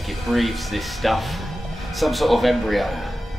think it breathes this stuff. Some sort of embryo.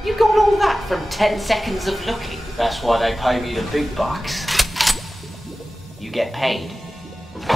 You got all that from 10 seconds of looking. That's why they pay me the big bucks. You get paid. Request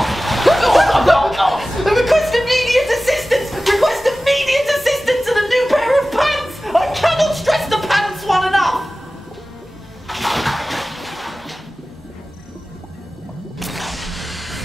immediate assistance! Request immediate assistance and a new pair of pants! I cannot stress the pants one enough!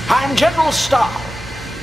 I'm General Staal,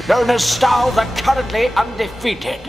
known as Staal the currently undefeated.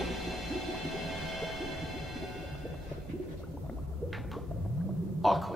I.